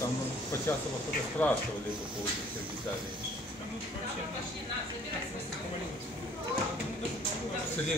Там по часу вас что-то спрашивали по поводу всех деталей.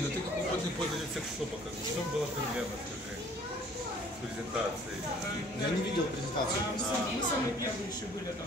Ну ты как опытный пользователь секс-шопа, как бы, в чем была проблема, скажи, с презентацией? Я не видел презентацию. Мы самые первые еще были там.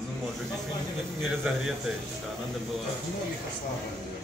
Ну, может, еще не, не разогретая еще, да, надо было... Многих ослаблены.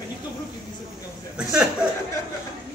А никто в руки не запекал.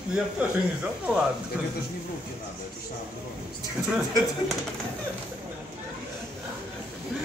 Ну, я тоже не взял, ну ладно. Так это же не в руки надо, это же самое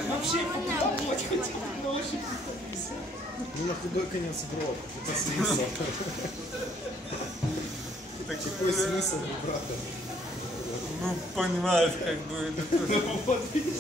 Вообще попробовать хотел, но очень Ну на худой конец в рот. Это смысл. Какой смысл, брата? Ну, понимаешь, как бы... это тоже- Вот, видишь?